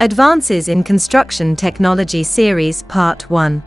Advances in Construction Technology Series Part 1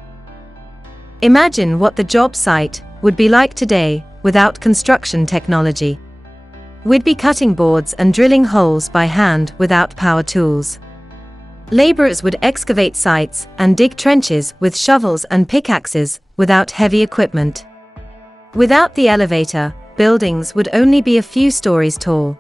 Imagine what the job site would be like today without construction technology. We'd be cutting boards and drilling holes by hand without power tools. Laborers would excavate sites and dig trenches with shovels and pickaxes without heavy equipment. Without the elevator, buildings would only be a few stories tall.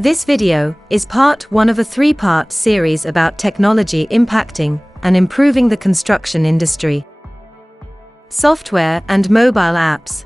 This video is part one of a three-part series about technology impacting and improving the construction industry. Software and mobile apps.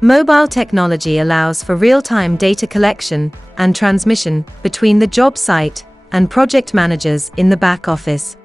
Mobile technology allows for real-time data collection and transmission between the job site and project managers in the back office.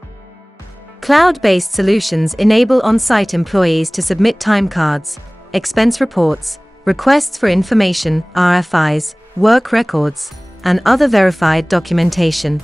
Cloud-based solutions enable on-site employees to submit time cards, expense reports, requests for information, RFIs, work records, and other verified documentation.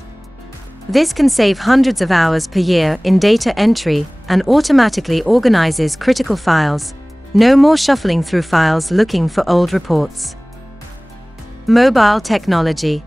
This can save hundreds of hours per year in data entry and automatically organizes critical files. No more shuffling through files looking for old reports. Mobile technology.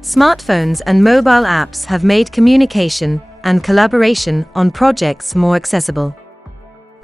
Smartphones and mobile apps have made communication and collaboration on projects more accessible.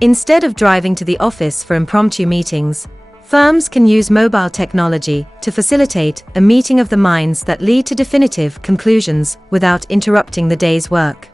Instead of driving to the office for impromptu meetings, Firms can use mobile technology to facilitate a meeting of the minds that lead to definitive conclusions without interrupting the day's work.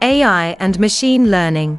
AI and machine learning.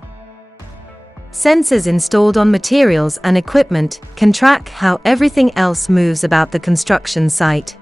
Sensors installed on materials and equipment can track how everything else moves about the construction site.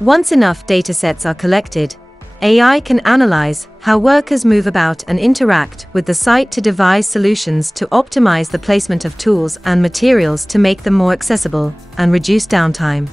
Once enough datasets are collected, AI can analyze how workers move about and interact with the site to devise solutions to optimize the placement of tools and materials to make them more accessible and reduce downtime.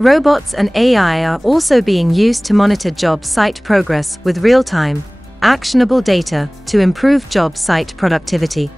Robots and AI are also being used to monitor job site progress with real-time, actionable data to improve job site productivity.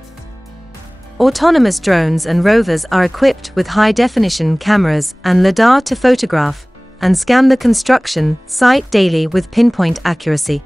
Autonomous drones and rovers are equipped with high-definition cameras and LiDAR to photograph and scan the construction site daily with pinpoint accuracy.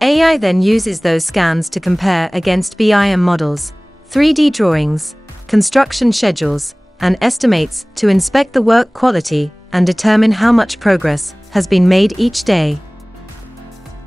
AI then uses those scans to compare against BIM models, 3D drawings, construction schedules, and estimates to inspect the work quality and determine how much progress has been made each day.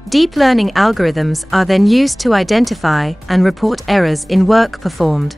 Deep learning algorithms are then used to identify and report errors in work performed.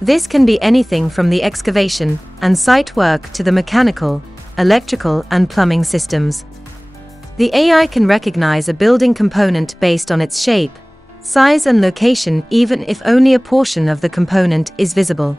This can be anything from the excavation and site work to the mechanical, electrical and plumbing systems. The AI can recognize a building component based on its shape, size and location even if only a portion of the component is visible.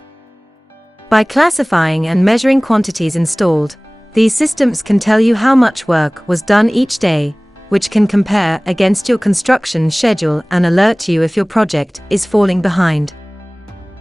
By classifying and measuring quantities installed, these systems can tell you how much work was done each day, which can compare against your construction schedule and alert you if your project is falling behind.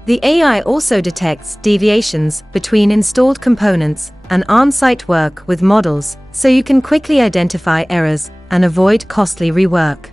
The AI also detects deviations between installed components and on-site work with models, so you can quickly identify errors and avoid costly rework.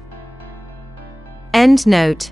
End note.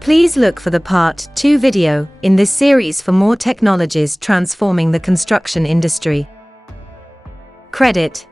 Please look for the Part 2 video in this series for more technologies transforming the construction industry. Credit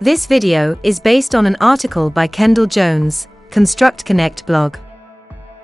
This video is based on an article by Kendall Jones, Construct Connect blog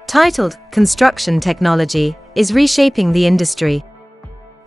titled Construction Technology is Reshaping the Industry.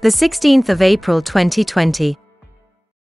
The 16th of April 2020.